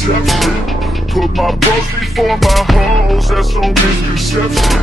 contraception Put my bros before my hoes, that's no misconception.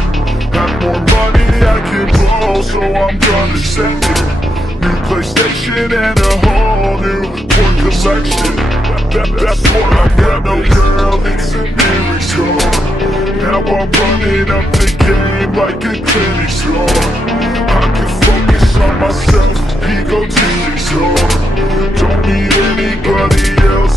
Have more money I can blow, so I'm gonna send it New PlayStation and a whole new porn collection that, That's what I got, no girl, it's a miracle. Now I'm running up the game like a clinic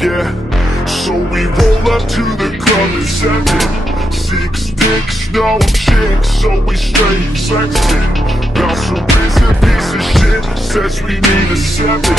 Yeah, so we roll up to the club at seven. Six dicks, no chicks, so we straight flexing. Bouncer is a piece of shit, says we need a seven.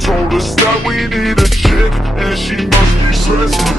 Told us that we need a chick, and she must be stressing.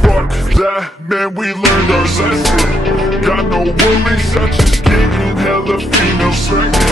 Fuck that, man, we learned our lesson. Got no worries, I just getting hella female pregnant.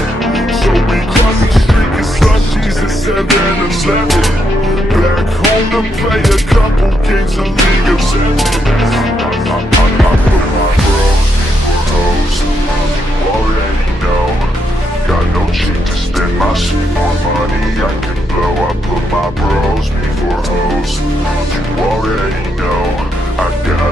Home